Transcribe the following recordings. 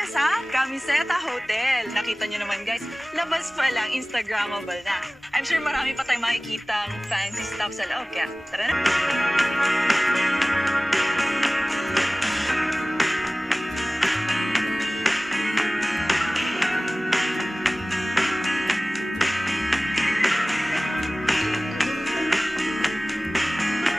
tayo sa Camiseta Hotel. Nakita nyo naman guys, labas pa lang, Instagrammable na. I'm sure marami pa tayong makikitang fancy stuff sa loob. Kaya tara na.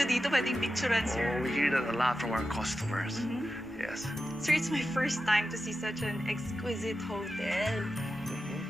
Angulo dito pwedeng picturean, sir. Oh, we hear that a lot from our customers. Mhm. Yes. Sir, it's my first time to see such an exquisite hotel.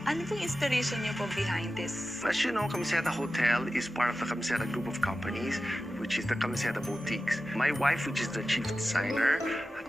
Ano pong inspiration niyo po behind this? As you know, Camiseta Hotel is part of the Camiseta group of companies, which is the Camiseta Boutiques. My wife, which is the chief designer,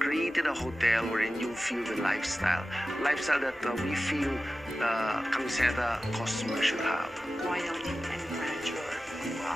created a hotel wherein you feel the lifestyle. Lifestyle that uh, we feel the Kamiseta customer should have. Royalty and grandeur.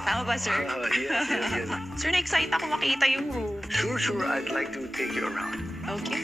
Tama ba, sir? Uh, yes, yes, yes. Sir, na-excite ako makita yung room. Sure, sure, I'd like to take you around. Okay.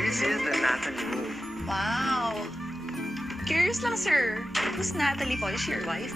This is the Natalie room. Wow. Curious lang, sir. Who's Natalie po? Is she your wife?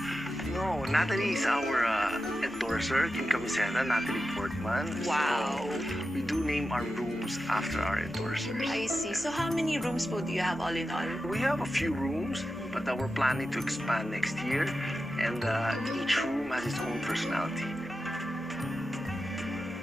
No, Natalie is our uh, endorser in Kamiseta, Natalie Portman. Wow. So, we do name our rooms after our endorsers. I see. So how many rooms po do you have all in all? We have a few rooms, but uh, we're planning to expand next year, and uh, each room has its own personality.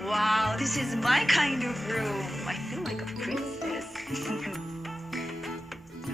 Wow, this is my kind of room. I feel like a princess.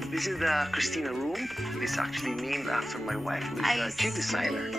This is the Christina room. It's actually named after my wife, who is I the chief designer.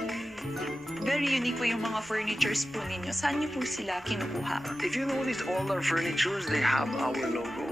Very unique po yung mga furnitures po ninyo. Saan niyo po sila kinukuha? If you notice, all our furnitures, they have our logo.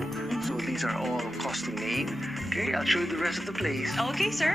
So these are all custom made. Okay, I'll show you the rest of the place. Okay, sir.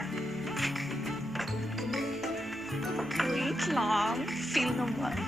Wait lang. Feel naman.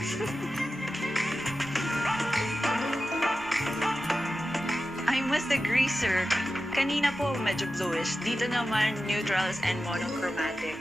I must agree, sir. Kanina po medyo bluish. Dito naman neutrals and monochromatic.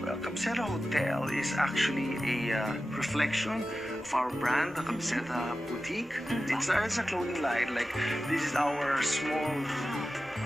Well, Kamiseta Hotel is actually a uh, reflection of our brand, the Kamiseta Boutique. It's, uh, it's a clothing line. Like, this is our small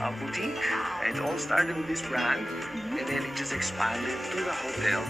uh, boutique. It all started with this brand, and then it just expanded to the hotel,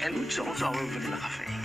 and which is also our Vanilla Cafe.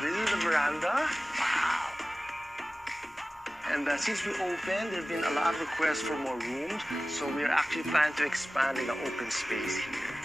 This is the veranda. Wow. And uh, since we opened, there have been a lot of requests for more rooms. So we're actually planning to expand in the open space here.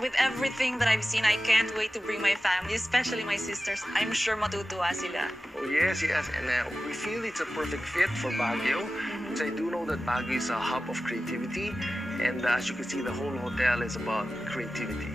With everything that I've seen, I can't wait to bring my family, especially my sisters. I'm sure matutuwa sila. Oh, yes, yes. And uh, we feel it's a perfect fit for Baguio. Because I do know that Baguio is a hub of creativity. And uh, as you can see, the whole hotel is about creativity.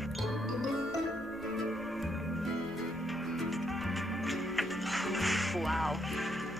Wow.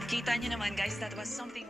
Kita niyo naman, guys, that was something